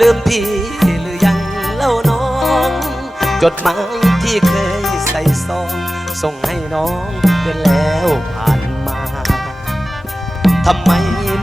ลืมพี่หรือยังเล่าน้อง จดหมายที่เคยใส่ซอง ส่งให้น้องเดือนแล้วผ่านมาทำไม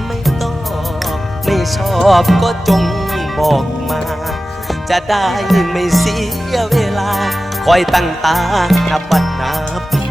ไม่ตอบไม่ชอบก็จงบอกมา จะได้ไม่เสียเวลา คอยตั้งตานับวันนับคื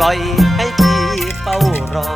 ปล่อยให้พี่เฝ้ารอ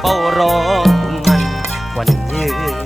เฝ้ารอมันวันยืน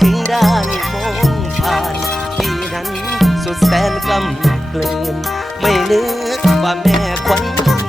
ถึงได้มองผ่านพี่นั้นสุดแสนกำกลืนไม่นึกว่าแม่ควัน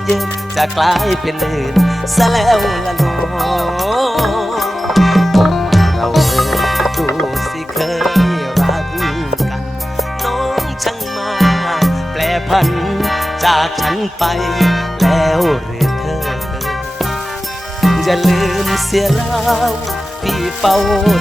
ยืนจะกลายเป็นอื่นซะแล้วละนอเราเอ่ยดูสิเคยรักกัน น้องช่างมา แปลพันจากฉันไป แล้วหรือเธออย่าลืมเสียแล้วพี่เฝ้า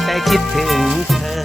แต่คิดถึงเธอ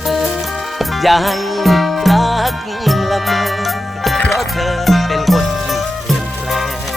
อย่าให้รักละเมอเพราะเธอเป็นคนเปลี่ยนแปลง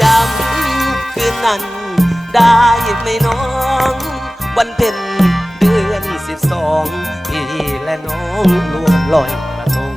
จำคืนนั้นได้ไหมน้อง วันเพ็ญเดือนสิบสองพี่และน้องรวมลอยกระทง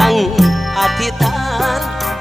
ตั้ง อธิษฐาน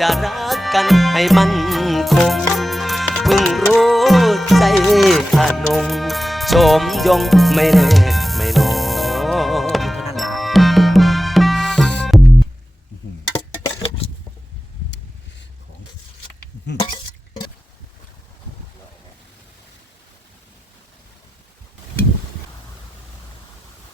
จะรักกันให้มันคงเพิ่งรู้ใจขานงโฉมยงไม่แน่ไม่นอนนั่นล่ะ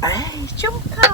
ไอ้ชุ่มค่ะ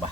บ้า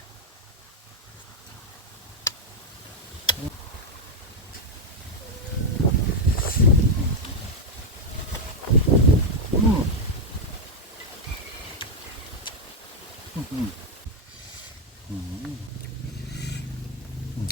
โอ้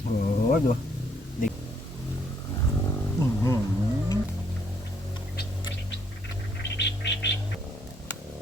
โหดูดิ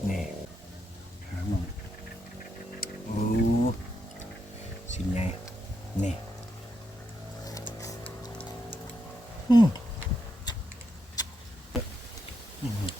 นี่หาหมองโอ้สิไงนี่อืมอื้อหือ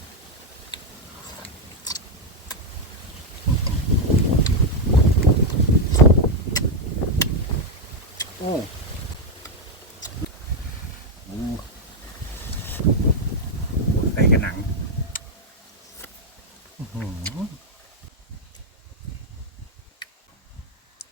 โอ้โอ้ใส่กระหนังอื้อหือ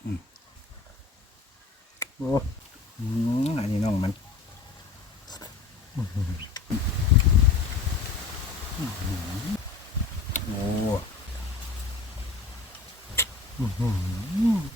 อืม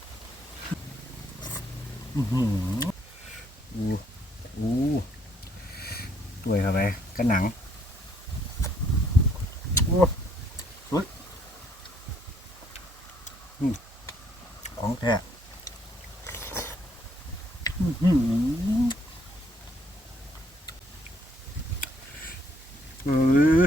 โอ้อืมอันนี้น้องมันอื้อหืออื้อหือโอ้อื้อหืออื้อหืออู้อู้ตัวยเข้าไปกระหนังโอ้สวยของแท้อือหือเออ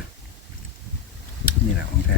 นี่แหละของแท้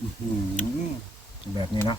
อือหือแบบนี้เนาะ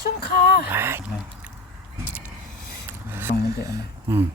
ไอ้ชุ่มค่ะต้องมันจะอะไรอืม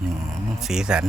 อืมสีสัน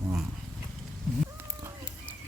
อืม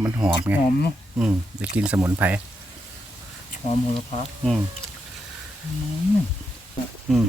มันหอมไง หอมเนอะอืมจะกินสมุนไพร หอมโหระพาอืม อืม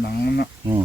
หนังมันอะอืม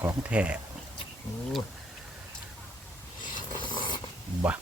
ของแท้โอ้ บ้า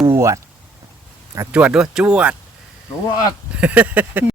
จวดอะจวดด้วยจวด รู้ว่า